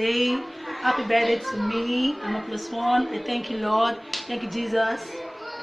Happy birthday to me. I'm a plus one. I thank you, Lord. Thank you, Jesus.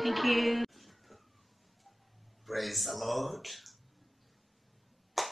Thank you. Praise the Lord.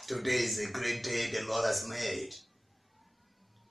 Today is a great day the Lord has made.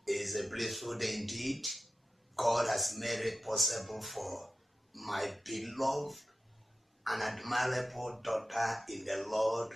It is a blissful day indeed. God has made it possible for my beloved and admirable daughter in the Lord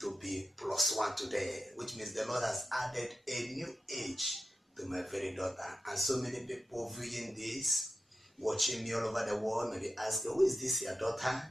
to be plus one today, which means the Lord has added a new age to my very daughter. And so many people viewing this, watching me all over the world, maybe asking, Who is this your daughter?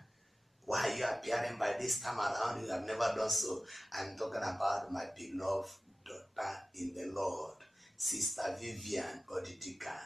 Why are you appearing by this time around? You have never done so. I'm talking about my beloved daughter in the Lord, Sister Vivian Odidika,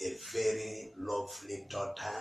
a very lovely daughter,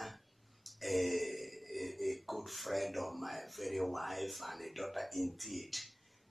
a, a, a good friend of my very wife, and a daughter indeed,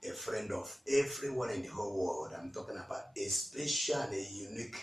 a friend of everyone in the whole world. I'm talking about a special a unique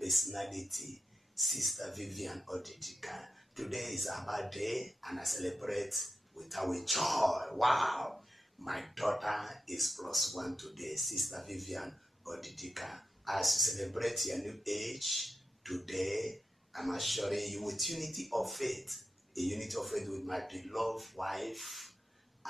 personality, Sister Vivian Odidika. Today is our birthday, and I celebrate with our joy. Wow! My daughter is plus one today, Sister Vivian Odidika. As you celebrate your new age today, I'm assuring you with unity of faith, a unity of faith with my beloved wife,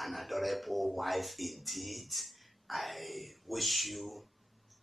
an adorable wife indeed. I wish you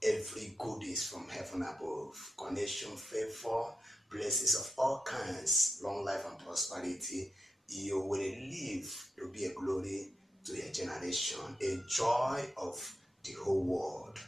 every goodies from heaven above, connection, favor, blessings of all kinds, long life and prosperity. You will live to be a glory to your generation, a joy of the whole world.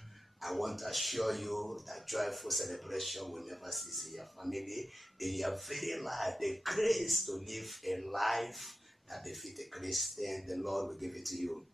I want to assure you that joyful celebration will never cease in your family, in your very life. The grace to live a life that befits a Christian, the Lord will give it to you.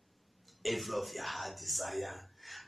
Every of your heart desire,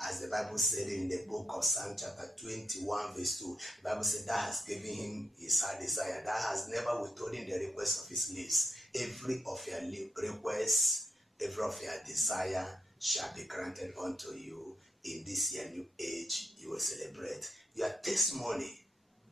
as the Bible said in the book of Psalm chapter 21, verse 2, the Bible said that has given him his heart desire, that has never withholding the request of his lips. Every of your requests, every of your desire shall be granted unto you in this year new age you will celebrate. Your testimony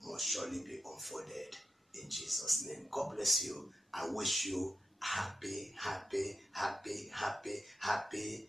must surely be unfolded in Jesus' name. God bless you. I wish you happy, happy, happy, happy, happy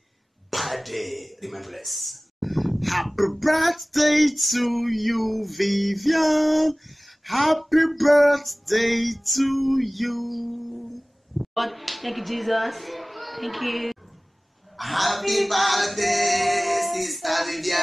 birthday. Remember bless. Happy birthday to you, Vivian. Happy birthday to you. Lord, thank you, Jesus. Thank you. Happy birthday, Sister Vivian.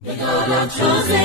The God of choosing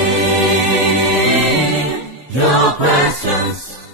your questions.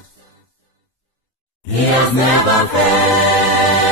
He has never failed.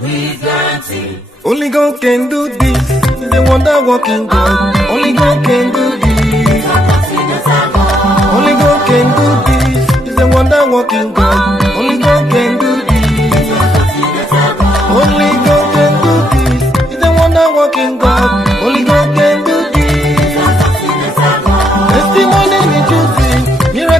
We guarantee. Only God can do this. He's a wonder working God. Only God can do this. Only God can do this. He's a wonder working God. Only God can do this. Only God can do this. He's a wonder working God. Only God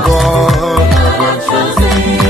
Intercontinental God,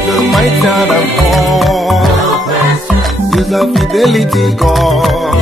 the mighty and God, is a fidelity God,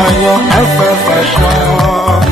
and your answers are sure.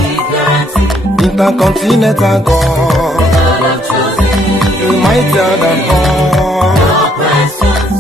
Intercontinental God, the mighty and God,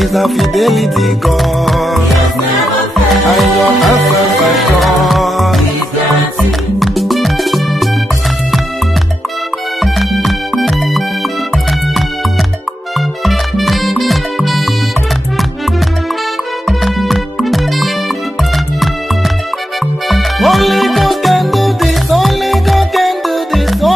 is a fidelity God, and your answers